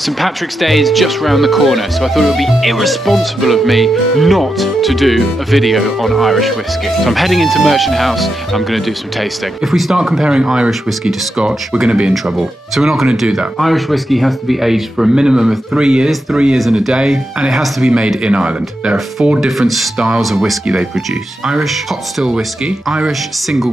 St Patrick's Day is just round the corner, so I thought it would be irresponsible of me not to do a video on Irish whiskey. So I'm heading into Merchant House I'm going to do some tasting. If we start comparing Irish whiskey to Scotch, we're going to be in trouble. So we're not going to do that. Irish whiskey has to be aged for a minimum of three years, three years and a day, and it has to be made in Ireland. There are four different styles of whiskey they produce. Irish pot still whiskey, Irish single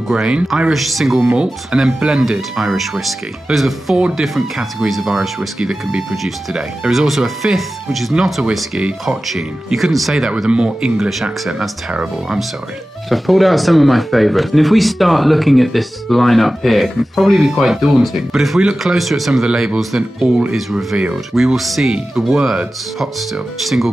grain, Irish single malt, and then blended Irish whiskey. Those are the four different categories of Irish whiskey that can be produced today. There is also a fifth, which is not a whiskey, poteen. You couldn't say that with a more English accent. That's terrible. I'm sorry. So I've pulled out some of my favourites. And if we start looking at this lineup here, it can probably be quite daunting. But if we look closer at some of the labels, then all is revealed. We will see the words pot still, single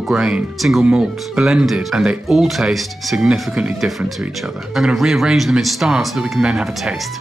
grain, single malt, blended, and they all taste significantly different to each other. I'm going to rearrange them in style so that we can then have a taste.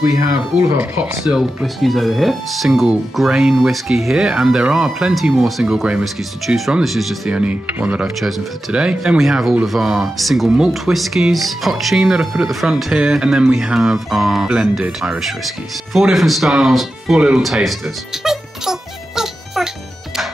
We have all of our pot still whiskies over here. Single grain whiskey here, and there are plenty more single grain whiskies to choose from. This is just the only one that I've chosen for today. Then we have all of our single malt whiskies, pot poteen that I've put at the front here, and then we have our blended Irish whiskies. Four different styles, four little tasters.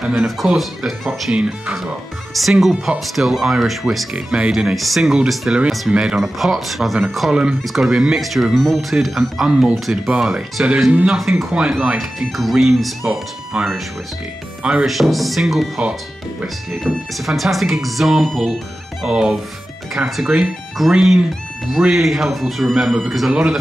And then of course there's pot poteen as well. Single pot still Irish whiskey, made in a single distillery. It has to be made on a pot rather than a column. It's got to be a mixture of malted and unmalted barley. So there's nothing quite like a green spot Irish whiskey. Irish single pot whiskey. It's a fantastic example of the category. Green really helpful to remember because a lot of the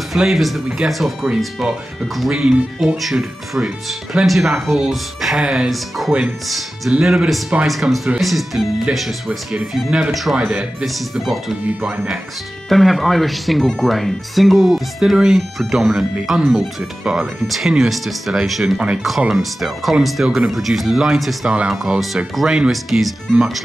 flavors that we get off Green Spot are green orchard fruits. Plenty of apples, pears, quince. There's a little bit of spice comes through. This is delicious whiskey and if you've never tried it, this is the bottle you buy next. Then we have Irish single grain. Single distillery, predominantly unmalted barley. Continuous distillation on a column still. Column still going to produce lighter style alcohols, so grain whiskies much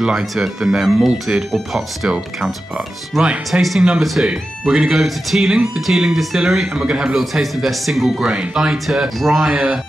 lighter than their malted or pot still counterparts. Right, tasting number two. We're to go over to Teeling, the Teeling distillery, and we're to have a little taste of their single grain. Lighter, drier,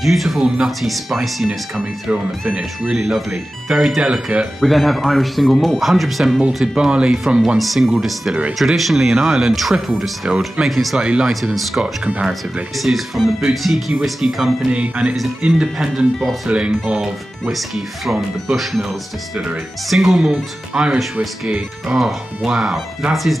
Beautiful nutty spiciness coming through on the finish, really lovely. Very delicate. We then have Irish single malt, 100% malted barley from one single distillery. Traditionally in Ireland, triple distilled, making it slightly lighter than Scotch comparatively. This is from the Boutique Whiskey Company and it is an independent bottling of whiskey from the Bushmills distillery. Single malt Irish whiskey. Oh, wow. That is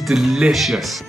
delicious.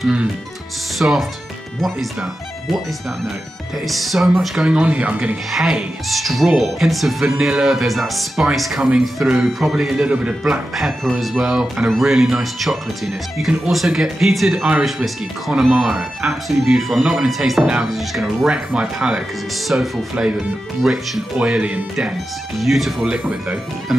Mmm, soft. What is that? What is that note? There is so much going on here. I'm getting hay, straw, hints of vanilla. There's that spice coming through, probably a little bit of black pepper as well, and a really nice chocolatiness. You can also get peated Irish whiskey, Connemara. Absolutely beautiful. I'm not going to taste it now because it's just going to wreck my palate because it's so full flavored and rich and oily and dense. Beautiful liquid though. And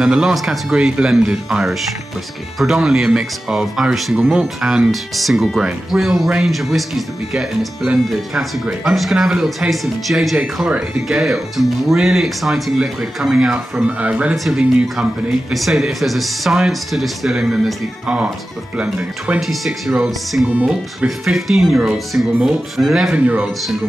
then the last category, blended Irish whiskey. Predominantly a mix of Irish single malt and single grain. Real range of whiskies that we get in this blended category. I'm just going to have a little taste of JJ Corry, the Gael. Some really exciting liquid coming out from a relatively new company. They say that if there's a science to distilling, then there's the art of blending. 26 year old single malt with 15 year old single malt, 11 year old single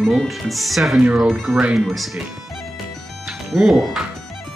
malt, and 7 year old grain whiskey. Oh,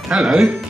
hello.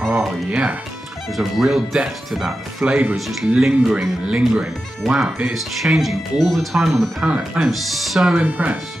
Oh, yeah. There's a real depth to that. The flavour is just lingering and lingering. Wow, it is changing all the time on the palate. I am so impressed.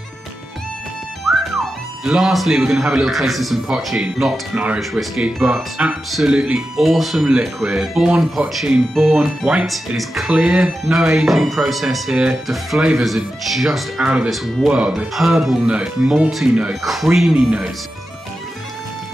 Lastly, we're going to have a little taste of some poteen. Not an Irish whiskey, but absolutely awesome liquid. Born poteen, born white. It is clear, no aging process here. The flavors are just out of this world. The herbal note, malty note, creamy notes.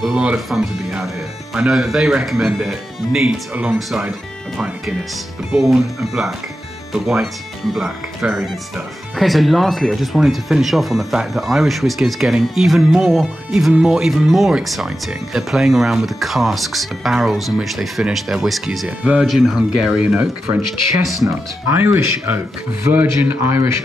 A lot of fun to be had here. I know that they recommend it neat alongside a pint of Guinness. The Born and Black the white and black. Very good stuff. Okay, so lastly, I just wanted to finish off on the fact that Irish whiskey is getting even more, even more, even more exciting. They're playing around with the casks, the barrels in which they finish their whiskies in. Virgin Hungarian oak, French chestnut, Irish oak, virgin Irish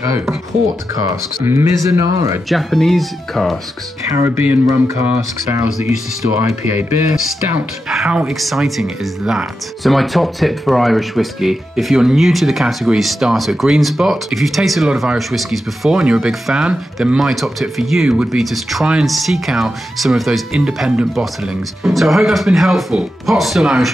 oak, port casks, Mizunara, Japanese casks, Caribbean rum casks, barrels that used to store IPA beer, stout. How exciting is that? So my top tip for Irish whiskey, if you're new to the category start at green spot. If you've tasted a lot of Irish whiskies before and you're a big fan, then my top tip for you would be to try and seek out some of those independent bottlings. So I hope that's been helpful. Pot still Irish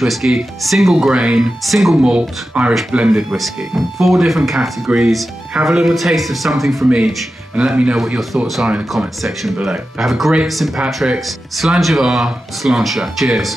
whiskey, single grain, single malt Irish blended whiskey. Four different categories. Have a little taste of something from each and let me know what your thoughts are in the comments section below. Have a great St. Patrick's. Mhath, sláinte. Cheers.